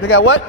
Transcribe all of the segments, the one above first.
They got what?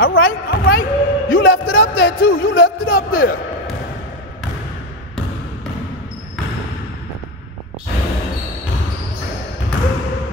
All right, all right. You left it up there too. You left it up there.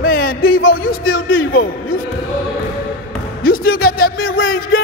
Man, Devo, you still Devo. You, you still got that mid-range game,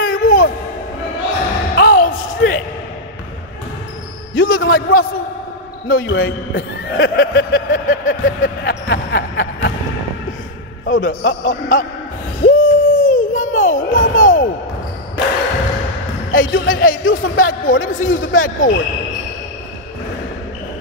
You looking like Russell? No, you ain't. Hold up. Uh, uh, uh. Woo! One more, one more. Hey, do, hey, do some backboard. Let me see you use the backboard.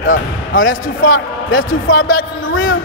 Uh, oh, that's too far. That's too far back from the rim.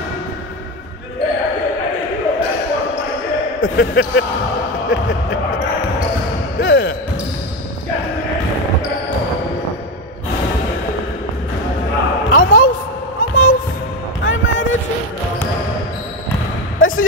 yeah.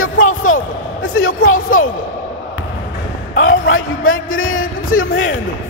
Your crossover. Let's see your crossover. All right, you banked it in. Let me see them handles.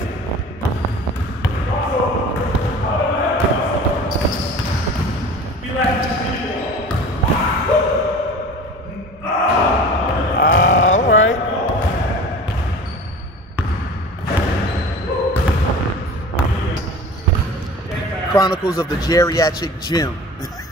Chronicles of the Geriatric Gym.